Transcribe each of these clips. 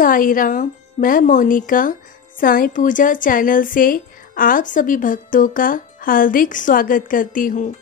साई राम मैं मोनिका, साई पूजा चैनल से आप सभी भक्तों का हार्दिक स्वागत करती हूँ।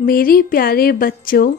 मेरे प्यारे बच्चों,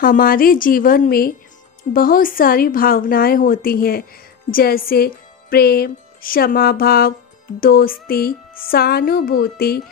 हमारे जीवन में बहुत सारी भावनाएँ होती हैं, जैसे प्रेम क्षमा भाव दोस्ती, सहानुभूति,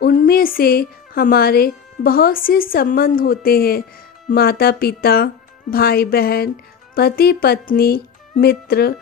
उनमें से हमारे बहुत से संबंध होते हैं। माता पिता भाई बहन पति पत्नी मित्र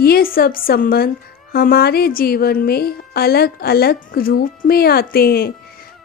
ये सब संबंध हमारे जीवन में अलग अलग रूप में आते हैं।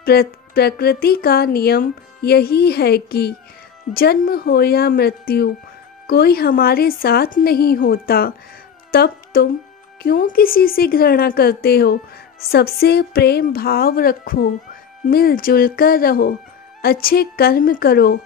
प्र, प्रकृति का नियम यही है कि जन्म हो या मृत्यु कोई हमारे साथ नहीं होता। तब तुम क्यों किसी से घृणा करते हो? सबसे प्रेम भाव रखो मिलजुल कर रहो अच्छे कर्म करो।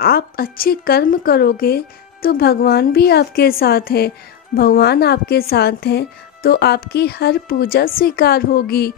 आप अच्छे कर्म करोगे तो भगवान भी आपके साथ हैं। भगवान आपके साथ हैं तो आपकी हर पूजा स्वीकार होगी।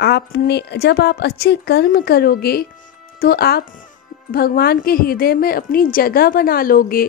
आपने, जब आप अच्छे कर्म करोगे तो आप भगवान के हृदय में अपनी जगह बना लोगे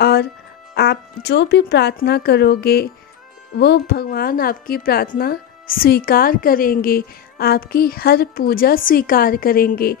और आप जो भी प्रार्थना करोगे, वो भगवान आपकी प्रार्थना स्वीकार करेंगे। आपकी हर पूजा स्वीकार करेंगे।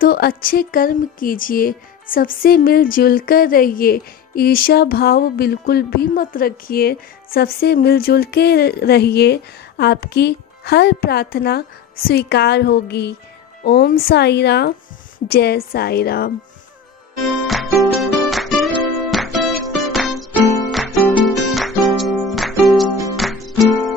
तो अच्छे कर्म कीजिए, सबसे मिलजुल कर रहिए। ईर्षा भाव बिल्कुल भी मत रखिए, सबसे मिलजुल के रहिए। आपकी हर प्रार्थना स्वीकार होगी। ओम साई राम जय साई राम